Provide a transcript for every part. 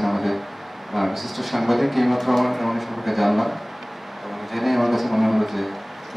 আছেন আমাদের বিশিষ্ট সাংবাদিক, এইমাত্র আমার উনি সম্পর্কে জানলাম। এবং জেনে আমার কাছে মনে হলো যে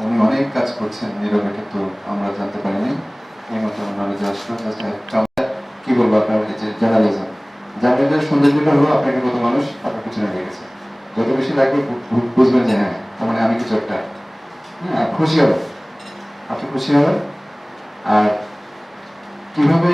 উনি অনেক কাজ করছেন নীরবে কিন্তু আমরা জানতে পারিনি। এইমাত্র আমার নলেজে আসলো কি বলব আপনার যে জার্নালিজম জার্নালিজমের সৌন্দর্যটা হলো আপনাকে কত মানুষ আপনার পিছনে লেগেছে যত বেশি লাগবে বুঝবেন যে হ্যাঁ তার মানে আমি কিছু একটা হ্যাঁ খুশি হবেন। আপনি খুশি হবেন? আর কীভাবে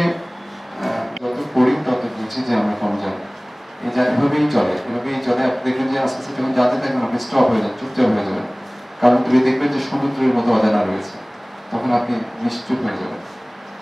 যত পড়ি তত বুঝি যে আমরা যা এভাবেই চলে এভাবেই চলে। আপনি দেখবেন যে আস্তে আস্তে যখন জানতে থাকবেন আপনি স্টপ হয়ে যান চুপচাপ হয়ে যাবেন। কারণ তুমি দেখবেন যে সমুদ্রের মতো অজানা রয়েছে। তখন আপনি নিশ্চুপ হয়ে যাবেন।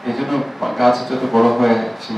এই জন্য গাছ যত বড় হয়ে সে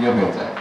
ইয়ে হয়ে যায়।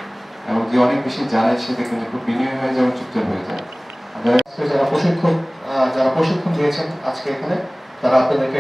এমনকি অনেক বেশি জানে সে দেখবেন খুব বিনয় হয়ে এবং চুপচাপ হয়ে যায়। যারা প্রশিক্ষণ আহ, যারা প্রশিক্ষণ দিয়েছেন আজকে এখানে তারা আপনাদেরকে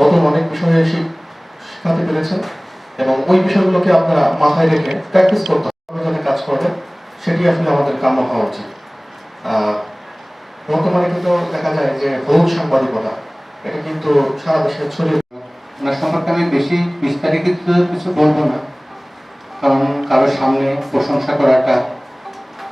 নতুন অনেক বিষয়ে শিখ- শেখাতে পেরেছেন এবং ওই বিষয়গুলোকে আপনারা মাথায় রেখে প্র্যাকটিস করতে হবে। যাতে কাজ করবেন সেটি আসলে আমাদের কাম্য হওয়া উচিত। আহ, বর্তমানে কিন্তু দেখা যায় যে বহু সাংবাদিকতা এটা কিন্তু সারা দেশে ছড়িয়ে ওনার সম্পর্কে আমি বেশি বিস্তারিত কিছু বলব না কারণ কারোর সামনে প্রশংসা করাটা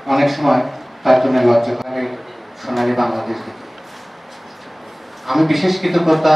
অনেক সময় তার জন্য লজ্জা করে সোনালী বাংলাদেশ থেকে আমি বিশেষ কৃতজ্ঞতা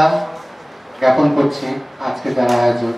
জ্ঞাপন করছি আজকে যারা আয়োজক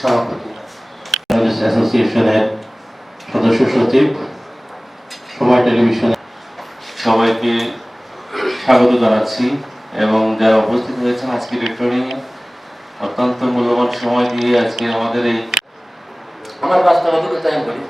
সভাপতি। অ্যাসোসিয়েশনের সদস্য সচিব সময় টেলিভিশনে সবাইকে স্বাগত জানাচ্ছি এবং যারা উপস্থিত হয়েছেন আজকে রেকর্ডিং অত্যন্ত মূল্যবান সময় দিয়ে আজকে আমাদের এই আমার বাস্তব অভিজ্ঞতা আমি বলি।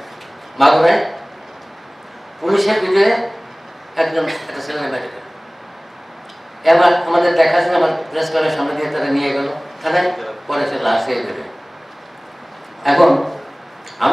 মাগুরায় পুলিশের ভিতরে একজন একটা ছেলে মেরে গেল। এবার আমাদের দেখা যায় আমার প্রেস ক্লাবের সামনে দিয়ে তারা নিয়ে গেল। থানায় পরে সে লাশ হয়ে গেলে এখন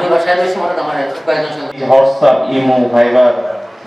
আমি বাসায় রয়েছি মনে আমার কয়েকজন WhatsApp imo Viber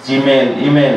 Gmail email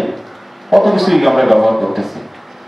কত কিছুই আমরা ব্যবহার করতেছি।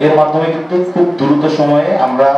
এর মাধ্যমে কিন্তু খুব দ্রুত সময়ে আমরা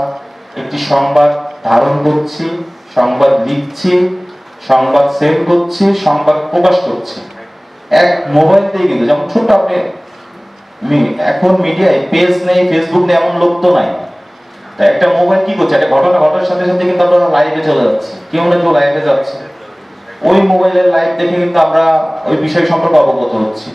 একটি সংবাদ ধারণ করছি, সংবাদ লিখছি, সংবাদ সেন্ড করছি, সংবাদ প্রকাশ করছি। এক মোবাইল দিয়ে কিন্তু, যেমন ছোট আপনি এখন মিডিয়ায় পেজ নেই ফেসবুক নেই, এমন লোক তো নাই। একটা মোবাইল কি করছে? একটা ঘটনা ঘটার সাথে সাথে কিন্তু আমরা লাইভে চলে যাচ্ছি। কেউ না কেউ লাইভে যাচ্ছে। ওই মোবাইলের লাইভ দেখে কিন্তু আমরা ওই বিষয় সম্পর্কে অবগত হচ্ছি।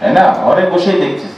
তাই না? ঘরে বসেই দেখছি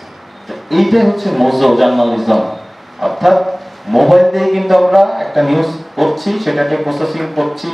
এইটাই হচ্ছে মজো জার্নালিজম অর্থাৎ মোবাইল দিয়ে কিন্তু আমরা একটা নিউজ করছি, সেটাকে প্রসেসিং করছি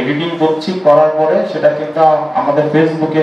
এডিটিং করছি, করার পরে সেটা কিন্তু আমাদের ফেসবুকে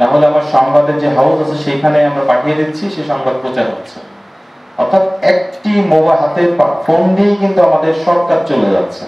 না হলে আমার সংবাদের যে হাউস আছে সেখানে আমরা পাঠিয়ে দিচ্ছি সেই সংবাদ প্রচার হচ্ছে। অর্থাৎ একটি মোবাইল হাতের ফোন দিয়েই কিন্তু আমাদের শর্টকাট চলে যাচ্ছে।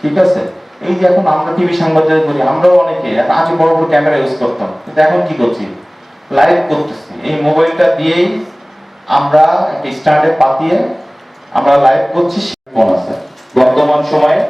ঠিক আছে? এই যে এখন আমরা টিভি সাংবাদিক করি আমরাও অনেকে আজ বড় বড় ক্যামেরা ইউজ করতাম, কিন্তু এখন কি করছি? লাইভ করতেছি। এই মোবাইলটা দিয়েই আমরা একটা স্ট্যান্ডে পাতিয়ে আমরা লাইভ করছি ফোন আছে। বর্তমান সময়ে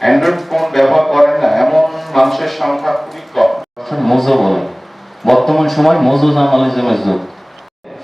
অ্যান্ড্রয়েড ফোন ব্যবহার করেন না, এমন মানুষের সংখ্যা খুবই কম। মোজো বলে বর্তমান সময় মোজো জার্নালিজমের যুগ।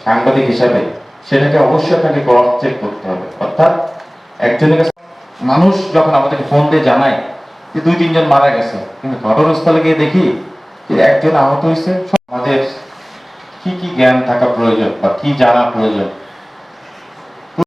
সাংবাদিক হিসাবে সেটাকে অবশ্যই আপনাকে ক্রস চেক করতে হবে। অর্থাৎ একজনের কাছে মানুষ যখন আমাদেরকে ফোন দিয়ে জানায় যে দুই, তিনজন মারা গেছে, কিন্তু ঘটনাস্থলে গিয়ে দেখি যে একজন আহত হয়েছে। আমাদের কি কি জ্ঞান থাকা প্রয়োজন বা কি জানা প্রয়োজন?